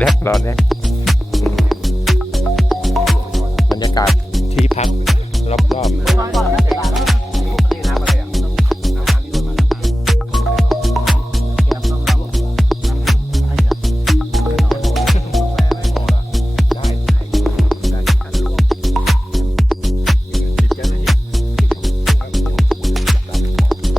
that, about that.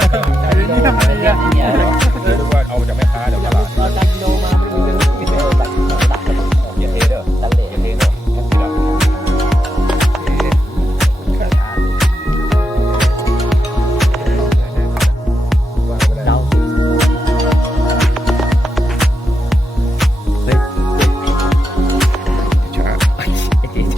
เนี่ยเนี่รียว่าเอาจากแม่ค้าเดี๋ากตลาด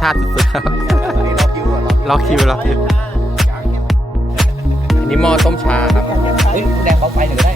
ชาติสุดๆรล็อกคิวล็อกคิวอันนี้หม้อต้มชาครับเฮ้ยแดงเขาไฟหน่อได้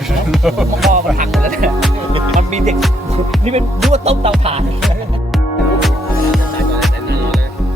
หม้อมันหักหมดแล้วเนี่ยมันมีเด็กนี่เป็นรั่วต้มเตาถ่าน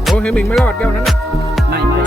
โอ้เฮมิงไม่รอดแก้วนั้นไม่ไม่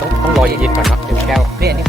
ต้องต้องรอเย็นๆก่อนเนาะเดี๋ยวแก้วเนี่ยนี่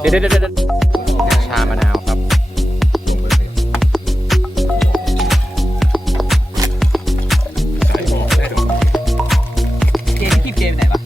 เดี๋ยวเดี๋ยวเดี๋ยว ไปไหนวะ